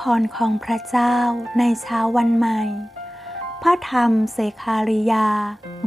พรของพระเจ้าในเช้าวันใหม่ พระธรรมเสคาริยา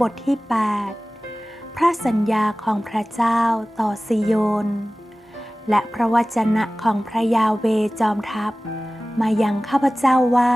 บทที่ 8 พระสัญญาของพระเจ้าต่อซิโยน และพระวจนะของพระยาเวจอมทัพ มายังข้าพเจ้าว่า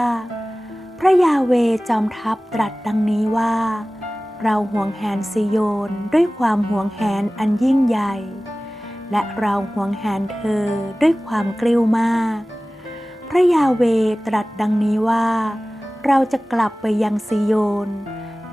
พระยาเวจอมทัพตรัสดังนี้ว่า เราห่วงแหนซิโยนด้วยความห่วงแหนอันยิ่งใหญ่ และเราห่วงแหนเธอด้วยความกลิ้วมาก พระยาเวตรัสดังนี้ว่า เราจะกลับไปยังซิโยน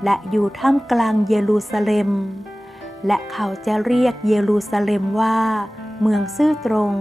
และอยู่ท่ามกลางเยรูซาเล็ม และเขาจะเรียกเยรูซาเล็มว่า เมืองซื่อตรง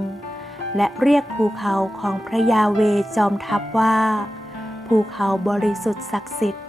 และเรียกภูเขาของพระยาเวจอมทัพว่า ภูเขาบริสุทธิ์ศักดิ์สิทธิ์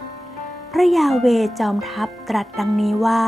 พระยาเวจอมทัพตรัสดังนี้ว่า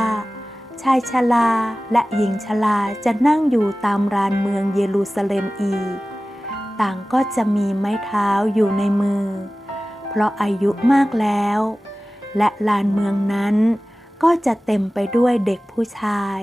ชายชราและหญิงชราจะนั่งอยู่ตามรานเมืองเยรูซาเล็มอีก ต่างก็จะมีไม้เท้าอยู่ในมือ เพราะอายุมากแล้ว และลานเมืองนั้นก็จะเต็มไปด้วยเด็กผู้ชาย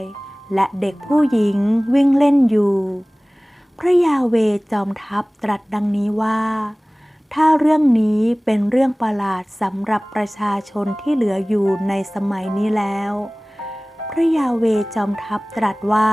และเด็กผู้หญิงวิ่งเล่นอยู่ พระยาเวจอมทัพตรัสดังนี้ว่า ถ้าเรื่องนี้เป็นเรื่องประหลาดสำหรับประชาชนที่เหลืออยู่ในสมัยนี้แล้ว พระยาเวจอมทัพตรัสว่า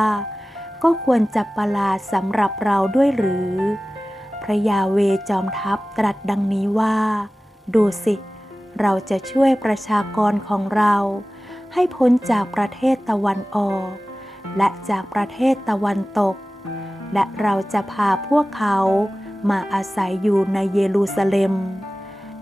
ก็ควรจะประหลาดสำหรับเราด้วยหรือ พระยาเวจอมทัพตรัสดังนี้ว่า ดูสิ เราจะช่วยประชากรของเรา ให้พ้นจากประเทศตะวันออก และจากประเทศตะวันตก และเราจะพาพวกเขามาอาศัยอยู่ในเยรูซาเล็ม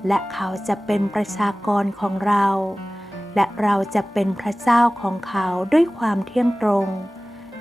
และเขาจะเป็นประชากรของเรา และเราจะเป็นพระเจ้าของเขาด้วยความเที่ยงตรง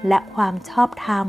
และความชอบธรรม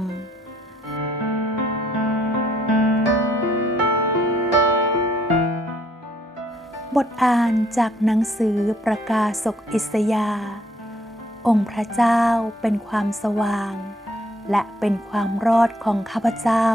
บทอ่านจากหนังสือประกาศกอิสยา องค์พระเจ้าเป็นความสว่าง และเป็นความรอดของข้าพเจ้า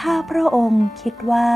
ข้าพระองค์คิดว่า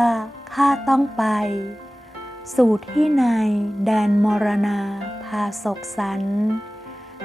ข้าต้องไป สู่ที่ในแดนมรณาพาศกสัน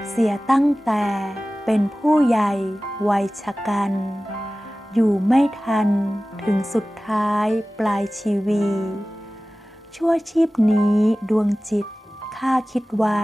เสียตั้งแต่เป็นผู้ใหญ่วัยชะกัน อยู่ไม่ทันถึงสุดท้ายปลายชีวี ชั่วชีพนี้ดวงจิตข้าคิดไว้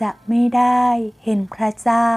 จะไม่ได้เห็นพระเจ้า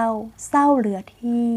เศร้าเหลือที่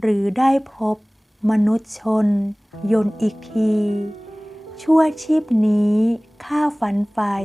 หรือได้พบมนุษย์ชนยนต์อีกที ชั่วชีพนี้ข้าฝันใฝ่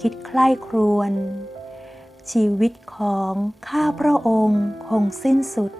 คิดใคร่ครวญชีวิตของข้าพระองค์คงสิ้นสุด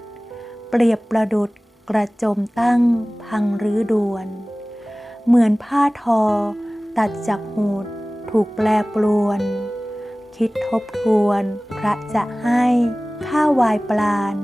เปรียบประดุดกระจมตั้งพังรื้อดวน เหมือนผ้าทอ ตัดจากหูดถูกแปลปลวน คิดทบทวน พระจะให้ข้าวายปลาน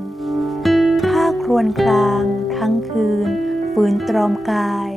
ข้าครวนคลางทั้งคืน ฝืนตรอมกาย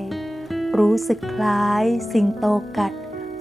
รู้สึกคล้ายสิ่งโตกัด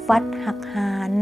ฟัดหักหาน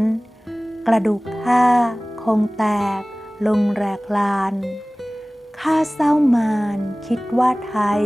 กระดูกข้าคงแตกลงแรกลานข้าเศร้ามานคิดว่าไทย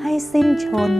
ให้สิ้นชน